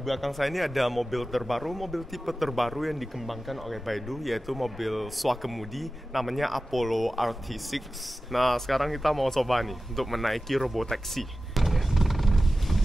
di belakang saya ini ada mobil terbaru, mobil tipe terbaru yang dikembangkan oleh Baidu, yaitu mobil swakemudi namanya Apollo RT6. Nah, sekarang kita mau coba nih untuk menaiki robotaksi.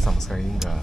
Sama sekali nggak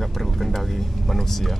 nggak perlu kendali manusia.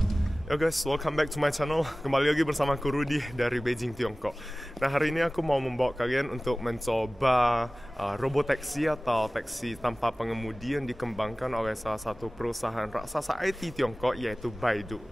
Yo guys, welcome back to my channel. Kembali lagi bersama aku Rudy dari Beijing, Tiongkok. Nah, hari ini aku mau membawa kalian untuk mencoba uh, robotaksi atau taksi tanpa pengemudi yang dikembangkan oleh salah satu perusahaan raksasa IT Tiongkok yaitu Baidu.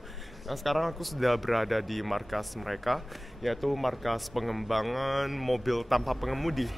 Nah, sekarang aku sudah berada di markas mereka, yaitu markas pengembangan mobil tanpa pengemudi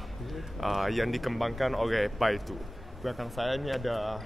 uh, yang dikembangkan oleh Baidu. Belakang saya ini ada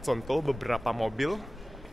contoh beberapa mobil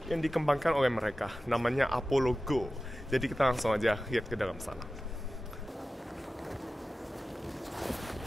yang dikembangkan oleh mereka. Namanya Apollo Go. Jadi kita langsung aja lihat ke dalam sana.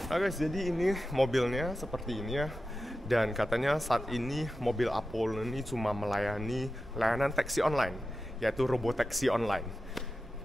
Nah guys, jadi ini mobilnya seperti ini ya. Dan katanya saat ini mobil Apollo ini cuma melayani layanan taksi online, yaitu robotaksi online.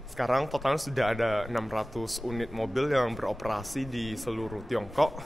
Sekarang totalnya sudah ada 600 unit mobil yang beroperasi di seluruh Tiongkok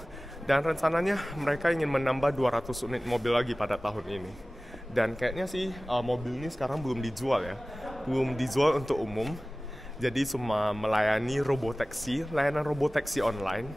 dan rencananya mereka ingin menambah 200 unit mobil lagi pada tahun ini dan kayaknya sih uh, mobil ini sekarang belum dijual ya. Belum dijual untuk umum. Jadi cuma melayani robotaksi layanan robotaksi online.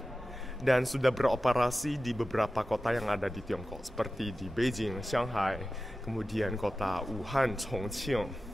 Dan sudah beroperasi di beberapa kota yang ada di Tiongkok seperti di Beijing, Shanghai, kemudian kota Wuhan, Chongqing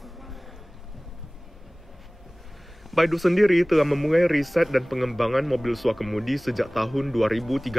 Baidu sendiri telah memulai riset dan pengembangan mobil swakemudi sejak tahun 2013.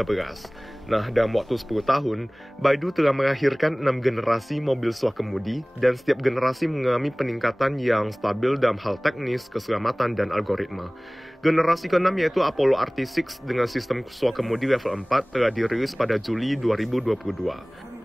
Nah, dalam waktu 10 tahun, Baidu telah melahirkan 6 generasi mobil swakemudi dan setiap generasi mengalami peningkatan yang stabil dalam hal teknis, keselamatan, dan algoritma. Generasi ke-6 yaitu Apollo RT6 dengan sistem swakemudi level 4 telah dirilis pada Juli 2022.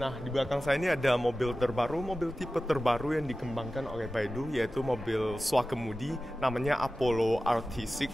Nah, di belakang saya ini ada mobil terbaru, mobil tipe terbaru yang dikembangkan oleh Baidu, yaitu mobil swakemudi namanya Apollo RT6.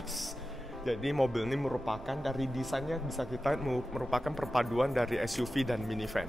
Jadi mobil ini merupakan dari desainnya bisa kita merupakan perpaduan dari SUV dan minivan.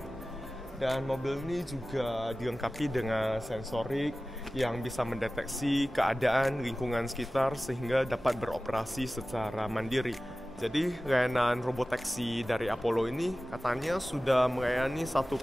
Dan mobil ini juga dilengkapi dengan sensorik yang bisa mendeteksi keadaan lingkungan sekitar sehingga dapat beroperasi secara mandiri. Jadi layanan robotaksi dari Apollo ini katanya sudah melayani 1,4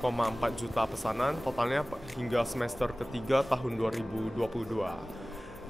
juta pesanan totalnya hingga semester ketiga tahun 2022.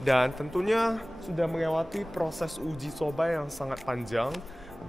Dan tentunya sudah melewati proses uji coba yang sangat panjang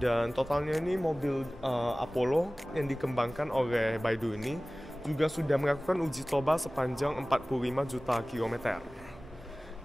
dan totalnya ini mobil uh, Apollo yang dikembangkan oleh Baidu ini juga sudah melakukan uji coba sepanjang 45 juta kilometer.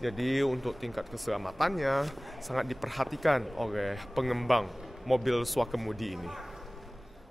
Jadi untuk tingkat keselamatannya sangat diperhatikan oleh pengembang mobil swakemudi ini.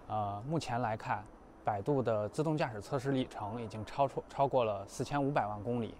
呃，目前来看，百度的自动驾驶测试里程已经超出超过了四千五百万公里，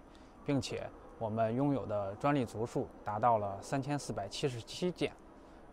并且我们拥有的专利足数达到了三千四百七十七件，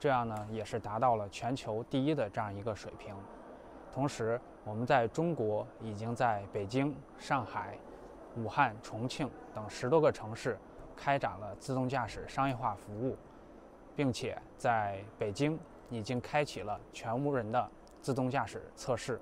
这样呢也是达到了全球第一的这样一个水平。同时，我们在中国已经在北京、上海、武汉、重庆等十多个城市。开展了自动驾驶商业化服务，并且在北京已经开启了全无人的自动驾驶测试。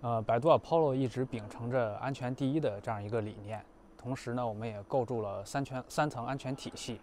呃，百度 Apollo 一直秉承着安全第一的这样一个理念，同时呢，我们也构筑了三全三层安全体系，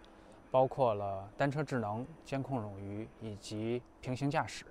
包括了单车智能、监控冗余以及平行驾驶。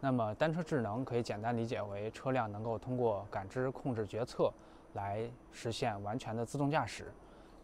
那么，单车智能可以简单理解为车辆能够通过感知、控制、决策来实现完全的自动驾驶。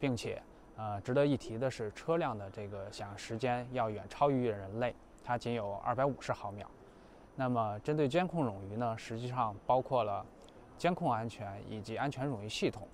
并且，呃，值得一提的是，车辆的这个响应时间要远超于人类，它仅有二百五十毫秒。那么，针对监控冗余呢，实际上包括了监控安全以及安全冗余系统。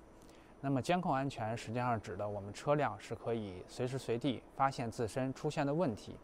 那么，监控安全实际上指的我们车辆是可以随时随地发现自身出现的问题。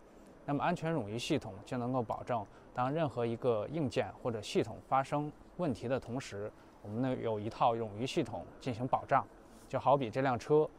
那么，安全冗余系统就能够保证，当任何一个硬件或者系统发生问题的同时，我们呢有一套冗余系统进行保障。就好比这辆车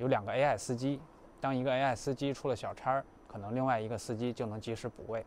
有两个 AI 司机，当一个 AI 司机出了小差儿，可能另外一个司机就能及时补位。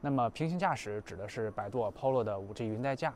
那么平行驾驶指的是百度 Apollo 的 5G 云代驾，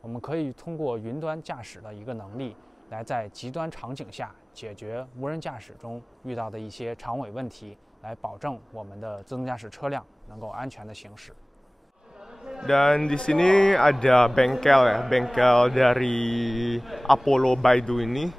我们可以通过云端驾驶的一个能力，来在极端场景下解决无人驾驶中遇到的一些长尾问题，来保证我们的自动驾驶车辆能够安全的行驶。Dan di sini ada bengkel ya, bengkel dari Apollo Baidu ini.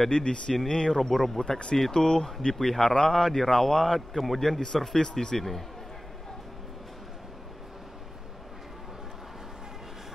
Jadi di sini robo-robo taksi itu dipelihara, dirawat, kemudian diservis di sini.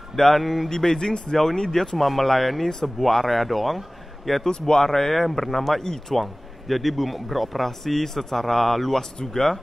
Dan di Beijing sejauh ini dia cuma melayani sebuah area doang, yaitu sebuah area yang bernama Yichuang. Jadi belum beroperasi secara luas juga,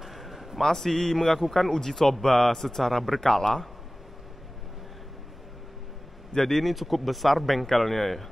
masih melakukan uji coba secara berkala. Jadi ini cukup besar bengkelnya ya.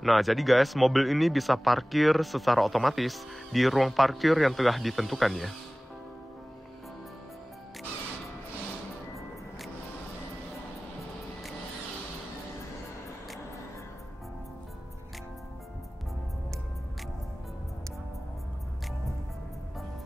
Nah, jadi guys, mobil ini bisa parkir secara otomatis di ruang parkir yang telah ditentukan ya.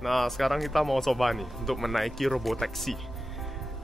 Nah, sekarang kita mau coba nih untuk menaiki robotaxi.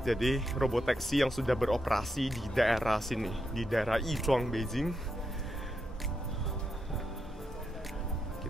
Jadi, robotaxi yang sudah beroperasi di daerah sini, di daerah Yichuang, Beijing.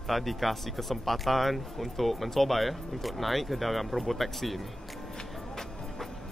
Kita dikasih kesempatan untuk mencoba ya, untuk naik ke dalam robotaxi ini.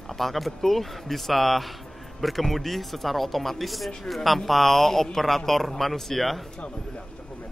Apakah betul bisa berkemudi secara otomatis tanpa operator manusia?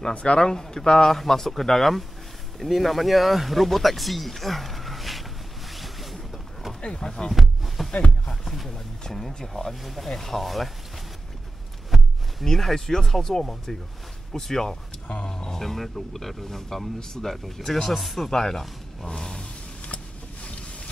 Nah, sekarang kita masuk ke dalam. Ini namanya robotaxi. 哎，好，哎，你好，辛苦了，你请您系好安全带。哎好嘞。您还需要操作吗？这个不需要了。 哦，前面是五代车型，咱们是四代车型。这个是四代的。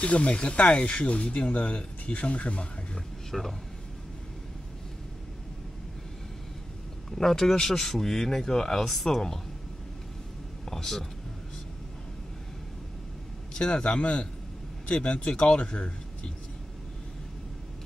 这个每个代是有一定的提升是吗？还是是的，那这个是属于那个 L 四了吗？哦，是。现在咱们这边最高的是几级？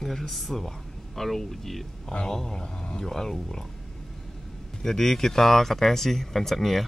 应该是四吧。二十五级。Oh, 有 L5 lah. Jadi kita katanya sih pencet nih ya.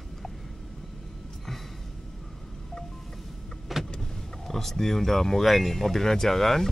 Terus dia udah mulai nih, mobilnya jalan.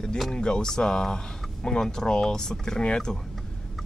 Jadi nggak usah mengontrol setirnya itu,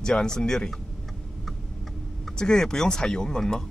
jalan sendiri. 这个也不用踩油门吗？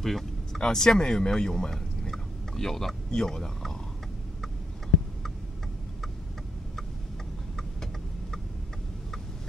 不用，啊，下面有没有油门？那个有的。有的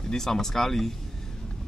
Jadi sama sekali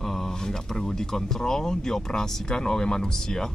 eh, nggak perlu dikontrol, dioperasikan oleh manusia.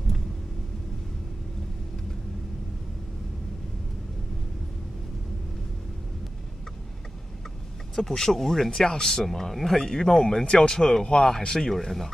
Ini 不是无人驾驶吗？那一般我们轿车的话还是有人的。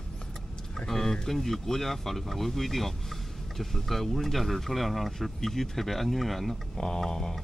呃，根据国家法律法规规定，就是在无人驾驶车辆上是必须配备安全员的。哦，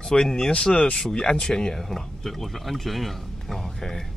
所以您是属于安全员是吗对，我是安全员。？OK。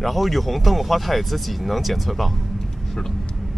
然后有红灯的话，它也自己能检测到。是的，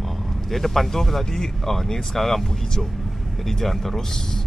Oh, jadi depan tuh tadi, oh ini sekarang lampu hijau. Jadi jalan terus.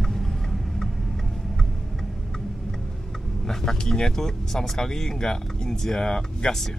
Nah kakinya itu sama sekali nggak injak gas ya.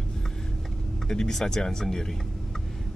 Jadi bisa jalan sendiri.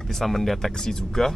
Bisa mendeteksi juga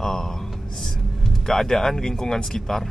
uh, s- keadaan lingkungan sekitar.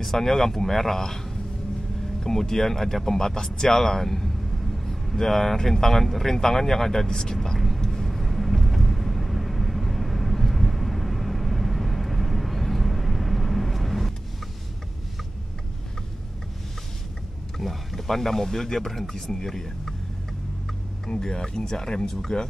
Misalnya lampu merah, kemudian ada pembatas jalan dan rintangan-rintangan yang ada di sekitar. Nah, depan ada mobil dia berhenti sendiri ya. Nggak injak rem juga.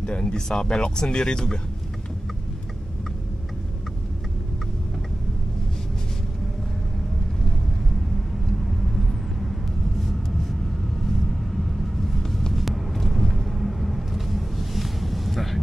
Dan bisa belok sendiri juga.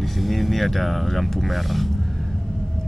Sini ini ada lampu merah.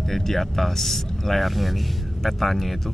Jadi di atas layarnya nih, petanya itu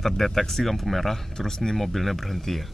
terdeteksi lampu merah, terus ini mobilnya berhenti ya.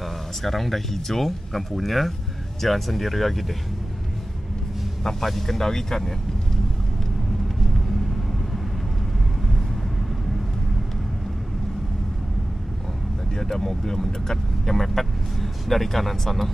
Nah, sekarang udah hijau lampunya, jalan sendiri lagi deh. Tanpa dikendalikan ya. Oh, tadi ada mobil mendekat yang mepet dari kanan sana.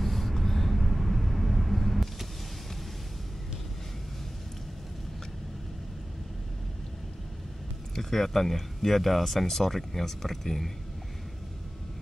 Ini kelihatan ya, dia ada sensoriknya seperti ini.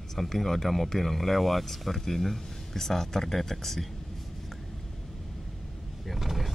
Samping kalau ada mobil yang lewat seperti ini bisa terdeteksi. Kelihatan ya,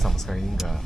sama sekali nggak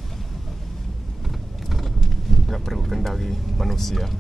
nggak perlu kendali manusia.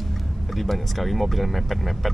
Tadi banyak sekali mobil mepet-mepet.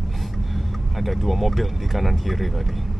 Ada dua mobil di kanan kiri tadi.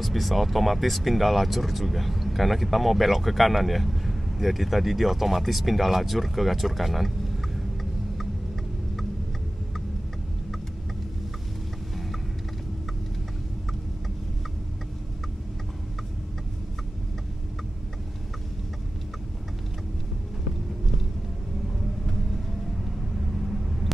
Terus bisa otomatis pindah lajur juga. Karena kita mau belok ke kanan ya. Jadi tadi dia otomatis pindah lajur ke lajur kanan.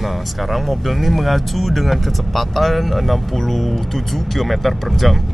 Nah, sekarang mobil ini melaju dengan kecepatan 67 km per jam.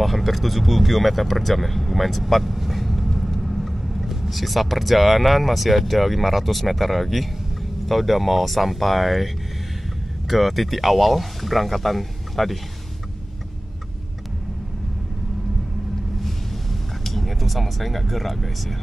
Wah, hampir 70 km per jam ya, lumayan cepat. Sisa perjalanan masih ada 500 meter lagi. Kita udah mau sampai ke titik awal keberangkatan tadi. Kakinya tuh sama sekali nggak gerak guys ya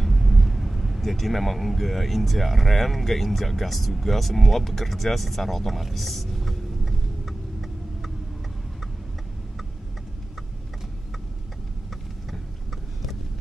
jadi memang nggak injak rem, nggak injak gas juga, semua bekerja secara otomatis.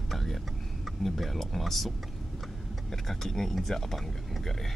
Kita lihat, ini belok masuk, biar kakinya injak apa enggak? Enggak ya.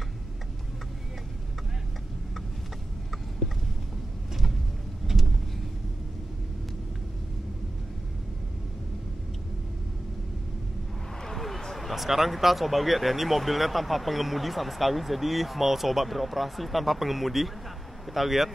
Nah sekarang kita coba lihat ya, ini mobilnya tanpa pengemudi sama sekali, jadi mau coba beroperasi tanpa pengemudi. Kita lihat.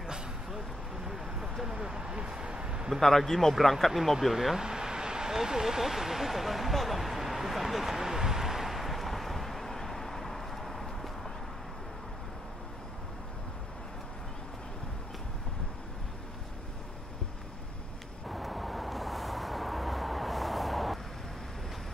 Bentar lagi mau berangkat nih mobilnya.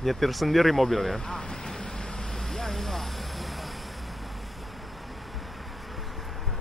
Nyetir sendiri mobilnya.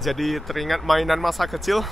Jadi teringat mainan masa kecil,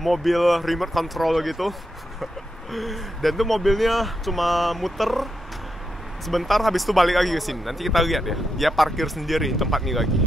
mobil remote control gitu. Dan tuh mobilnya cuma muter sebentar habis itu balik lagi ke sini. Nanti kita lihat ya. Dia parkir sendiri tempat ini lagi.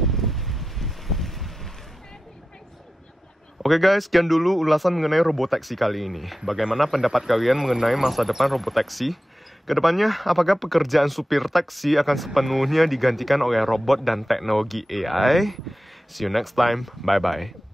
Oke guys, sekian dulu ulasan mengenai robotaksi kali ini. Bagaimana pendapat kalian mengenai masa depan robotaksi? Ke depannya, apakah pekerjaan supir taksi akan sepenuhnya digantikan oleh robot dan teknologi AI? See you next time. Bye-bye.